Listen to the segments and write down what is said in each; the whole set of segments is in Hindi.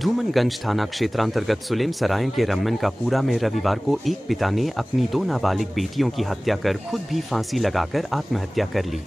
धूमनगंज थाना क्षेत्रांतर्गत सुलेम सराय के रमन का पूरा में रविवार को एक पिता ने अपनी दो नाबालिग बेटियों की हत्या कर खुद भी फांसी लगाकर आत्महत्या कर ली।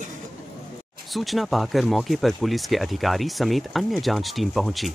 सूचना पाकर मौके पर पुलिस के अधिकारी समेत अन्य जाँच टीम पहुँची।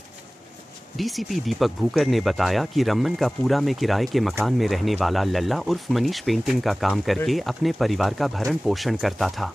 डीसीपी दीपक भूकर ने बताया कि रमन का पूरा में किराए के मकान में रहने वाला लल्ला उर्फ़ मनीष पेंटिंग का काम करके अपने परिवार का भरण पोषण करता था।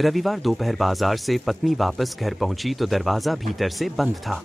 रविवार दोपहर बाज़ार से पत्नी वापस घर पहुँची तो दरवाज़ा भीतर से बंद था।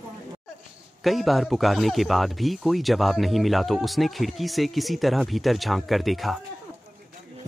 कई बार पुकारने के बाद भी कोई जवाब नहीं मिला तो उसने खिड़की से किसी तरह भीतर झाँक कर देखा,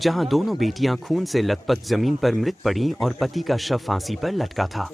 जहाँ दोनों बेटियाँ खून से लथपथ ज़मीन पर मृत पड़ी और पति का शव फांसी पर लटका था।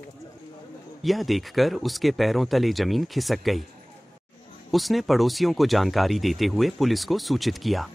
यह देखकर उसके पैरों तले ज़मीन खिसक गई। उसने पड़ोसियों को जानकारी देते हुए पुलिस को सूचित किया।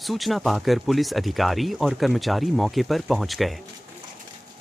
सूचना पाकर पुलिस अधिकारी और कर्मचारी मौके पर पहुँच गए।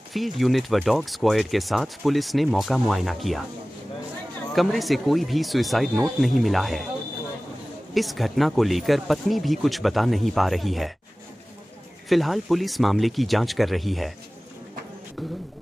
फ़ील्ड यूनिट व डॉग स्क्वाड के साथ पुलिस ने मौका मुआयना किया। कमरे से कोई भी सुइसाइड नोट नहीं मिला है। इस घटना को लेकर पत्नी भी कुछ बता नहीं पा रही है। फ़िलहाल पुलिस मामले की जाँच कर रही है।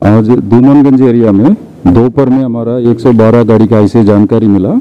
आज दूमनगंज एरिया में दोपहर में हमारा 112 गाड़ी का ऐसे जानकारी मिला।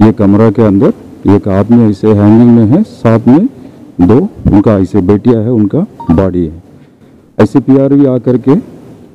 ये कमरा के अंदर एक आदमी ऐसे हैंगिंग में है, साथ में दो उनका ऐसे बेटिया है, उनका बॉडी है। ऐसे पीआरवी आकर के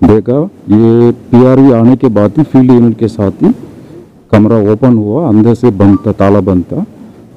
देखा, ये पीआरवी आने के बाद ही फ़ील्ड यूनिट के साथ ही कमरा ओपन हुआ, अंदर से बंद था, ताला बंद था।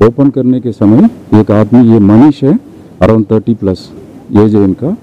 ओपन करने के समय एक आदमी, ये मनीष है अराउंड थर्टी प्लस एज है इनका।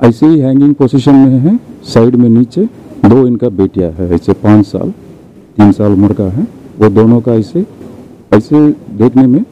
ऐसे ही हैंगिंग पोजीशन में है साइड में नीचे, दो इनका बेटिया है, ऐसे पाँच साल, तीन साल उम्र का है। वो दोनों का ऐसे ऐसे देखने में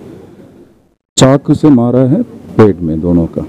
चाकू से मारा है, पेट में दोनों का।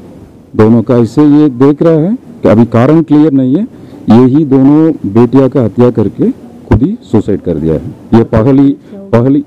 दोनों का ऐसे ये देख रहा है कि अभी कारण क्लियर नहीं है। यही दोनों बेटिया का हत्या करके खुद ही सुसाइड कर दिया है। ये पहली पहली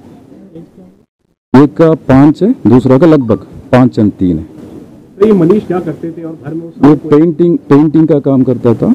एक का पाँच है दूसरा का लगभग पाँच एंड तीन है। तो ये मनीष क्या करते थे और घर में ये पेंटिंग पेंटिंग का काम करता था।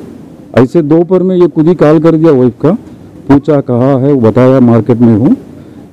ऐसे दोपहर में ये खुद ही कॉल कर दिया वाइफ का पूछा कहा है बताया मार्केट में हूँ।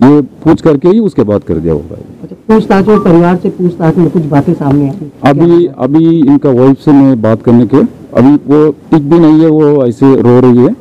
ये पूछ करके ही उसके बाद कर दिया होगा अच्छा पूछताछ में परिवार से पूछताछ में कुछ बातें सामने आई अभी अभी इनका वाइफ से मैं बात करने के अभी वो टिक भी नहीं है वो ऐसे रो रही है।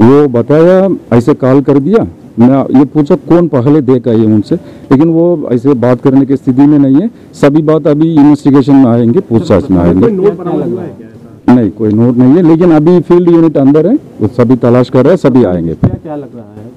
वो बताया ऐसे कॉल कर दिया। मैं ये पूछा कौन पहले देखा ये उनसे? लेकिन वो ऐसे बात करने की स्थिति में नहीं है। सभी बात अभी इन्वेस्टिगेशन में आएँगे पूछताछ में आएँगे। है नहीं कोई नोट नहीं है। लेकिन अभी फ़ील्ड यूनिट अंदर है वो सभी तलाश कर रहे हैं सभी आएँगे। क्या क्या लग रहा है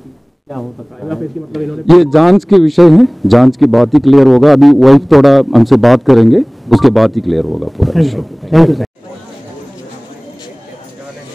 हो है? मतलब इन्होंने ये जाँच के विषय है। जाँच की बात ही क्लियर होगा। अभी वाइफ थोड़ा हमसे बात करेंगे उसके बाद ही क्लियर होगा पूरा